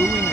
doing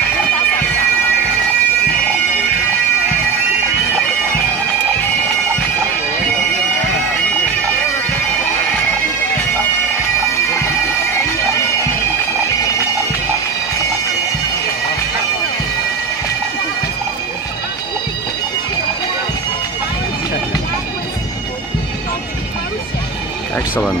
Excellent.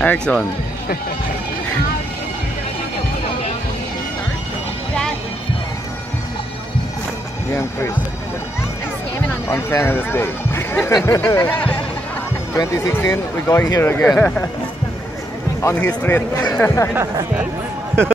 Excellent. Young. I'm scamming on, on Canada's Day. 2016, we're going here again. on his street.